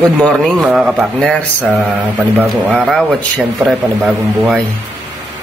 Good morning mga kapakner sa panibagong araw at syempre panibagong buhay.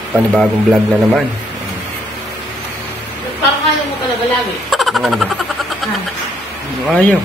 Panibagong vlog na naman. Parang ayaw mo talaga lagi. Ang ano ba? Ha? Ayaw.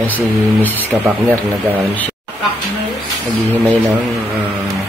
Yan si Mrs. Kapakner nag, ano siya, Kakners. naghihimay ng ah,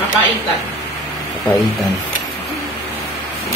Kapaitan. kapaitan.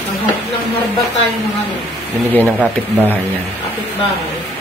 Nangharap lang harba tayo ng ano. Binigay ng kapitbahay yan. Kapitbahay.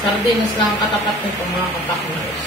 Sardinas lang ang katapat nito mga kapakners.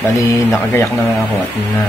Bali, nakagayak na nga ako at na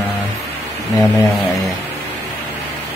maya maya nga eh,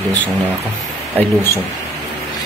lusong na ako. Ay, lusong.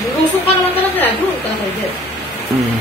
Lulusong ka naman talaga. Doon ka na Jeff. Mm.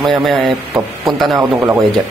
Maya maya eh, papunta na ako doon kala Kuya Jet.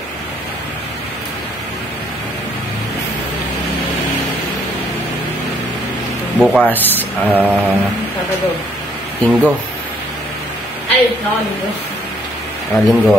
Bukas, ah, doon. linggo. Ay, nakalino. Ah, linggo,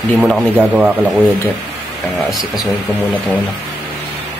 hindi muna kami gagawa kala Kuya Jet. Ah, asikasuhin ko muna itong ano,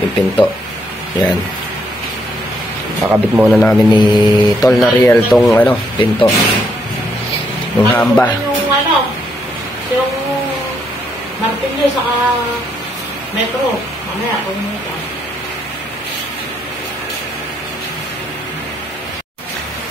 yung pinto. Yan. Kakabit muna namin ni Tol Nariel tong ano, pinto. Yung hamba. Yung ano, yung martilyo saka metro. Mamaya, kung ka.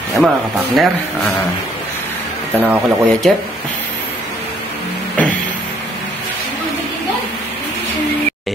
Yan mga kapakner, ah, ito na ako na Kuya Chep.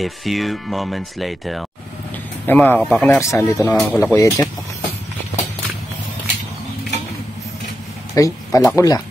A few moments later. Yan mga kapakner, sandito na ako na Kuya Chep. Ay, palakula.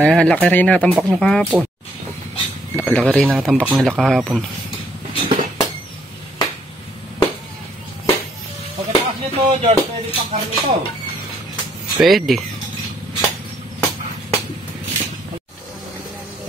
Ay, laki rin natambak nyo kahapon. Laki rin natambak nila kahapon. Pagkatakas nito, George, pwede pang karne to. Pwede.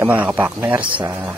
Yung mga kapakners, uh,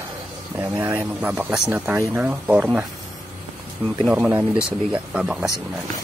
maya maya ay magbabaklas na tayo ng forma. Yung pinorma namin doon sa biga, babaklasin namin.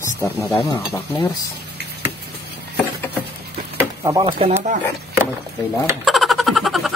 Start na tayo mga kapakners. Papaklas ka na ta. Kailangan.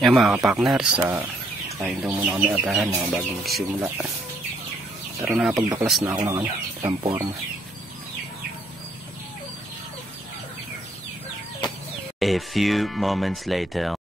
Yan mga kapakners, uh, tayo daw muna kami agahan uh, bago magsimula. Pero nakapagbaklas na ako ng ano, ng forma. A few moments later.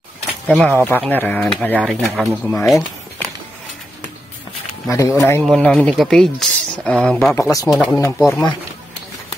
Yan mga kapakner, uh, nakayari na kami kumain. Bali, unahin muna namin ni Kapage. Uh, babaklas muna kami ng forma.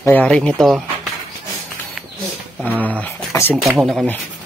Kaya rin ito, uh, asinta muna kami.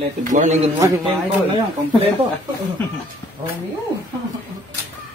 Kompleto. Good morning, good morning, mga idol. na yan, kompleto. Oh, yun.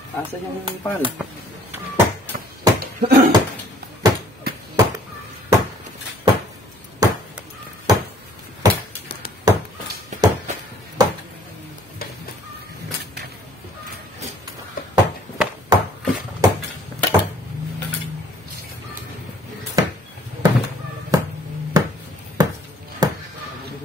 Asa yung pal?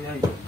Tinin,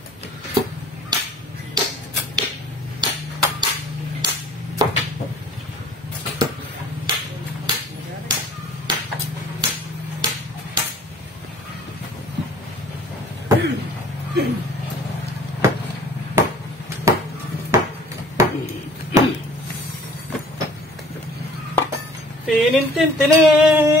tin, tin,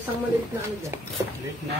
isang maliit na ano dyan. Late na.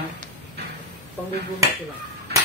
Pangbubunot ko lang.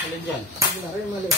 Alin dyan? Sige na rin maliit.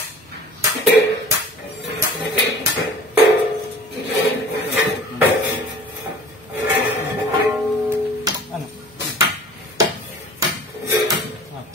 Ano? Ah.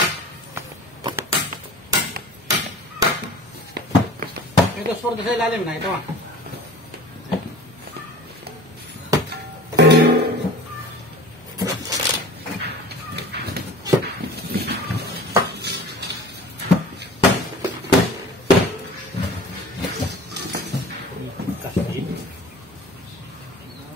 Ito, sport sa ilalim na ito ah.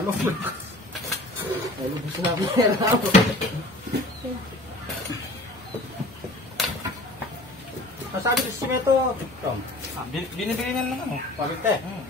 Halo. Ay, lubos na ako yan. Nasabi ko si Meto. Tom. Ah, bin- binibili na lang ano. Palit eh. Hmm.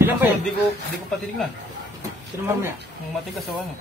Ilan ba yun? Hindi ko, hindi ko pa tinignan. Sino mamaya? Yung matigas o ano.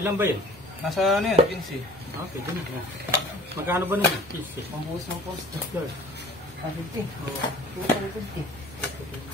Ilan ba yun? Nasa ano yan, 15. Okay, dun na. Magkano ba nila? 15. Pambuhos ng posto. Good. Ah, 50. Oo. 250.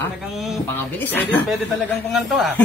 Talagang pangabilis. Pwede, pwede talagang panganto ah.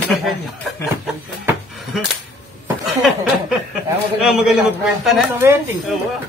Kaya Ah, magaling magkwenta na. Sa wedding. Oo. ah.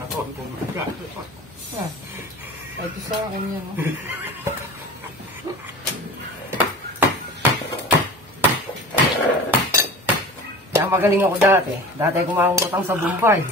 Ako, kung magkano. Ay, ito sa akin yan. Magaling ako dati. Dati ako kumangutang sa Bombay.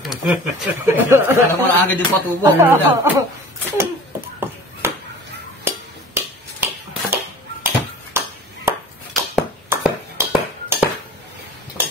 Alam mo na agad yung patubo.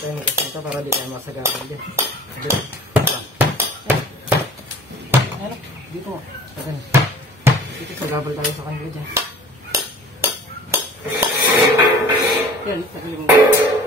Mo kasi ito para di tayo masagapan din. Dito. Dito sagabal tayo sa kanila dyan. Yan, tagalin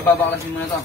Apa-apa lagi mana tuh?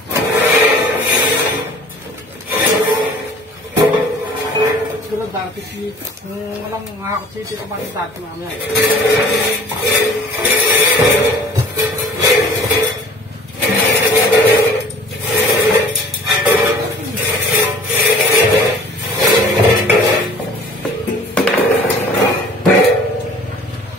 Sudah tadi sih, ngelang ngaku sih di tempat kita, namanya.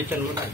Pinitan mo na.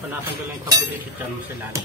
Panatanggal lang yung kabili si Chan mo sa lalim.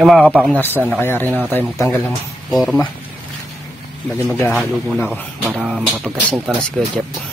Eh mga kapaknars, nakayari na tayo magtanggal ng forma. Bali maghahalo muna ako para makapagkasinta na si Kuya Jeff.